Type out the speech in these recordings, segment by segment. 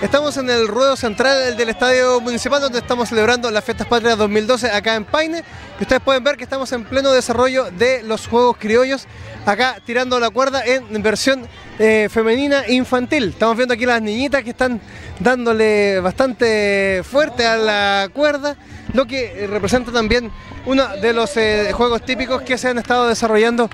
Estamos en el ruedo central del Estadio Municipal donde estamos celebrando las Fiestas Patrias 2012 acá en Paine. Ustedes pueden ver que estamos en pleno desarrollo de los Juegos Criollos, acá tirando la cuerda en versión eh, femenina infantil. Estamos viendo aquí las niñitas que están dándole bastante fuerte a la cuerda, lo que representa también uno de los eh, juegos típicos que se han estado desarrollando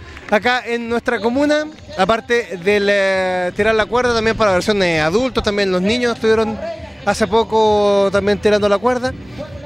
acá en nuestra comuna, aparte de tirar la cuerda también para de adultos, también los niños estuvieron hace poco también tirando la cuerda.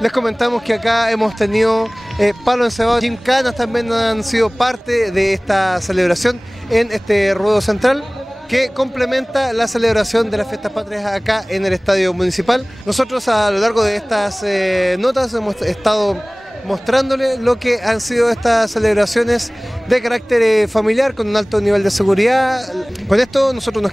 Les comentamos que acá hemos tenido eh, palo encebado, Canas también han sido parte de esta celebración en este ruedo central que complementa la celebración de las fiestas patrias acá en el Estadio Municipal. Nosotros a lo largo de estas eh, notas hemos estado mostrándole lo que han sido estas celebraciones de carácter eh, familiar con un alto nivel de seguridad. Con esto nosotros nos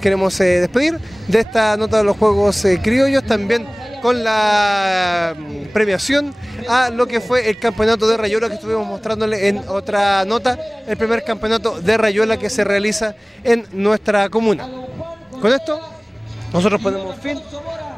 queremos eh, despedir de esta nota de los Juegos Criollos, también con la mm, premiación a lo que fue el campeonato de Rayuela que estuvimos mostrándole en otra nota, el primer campeonato de Rayuela que se realiza en nuestra comuna. Con esto nosotros ponemos fin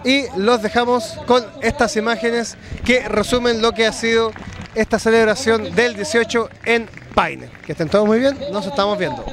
y los dejamos con estas imágenes que resumen lo que ha sido esta celebración del 18 en Paine. Que estén todos muy bien, nos estamos viendo.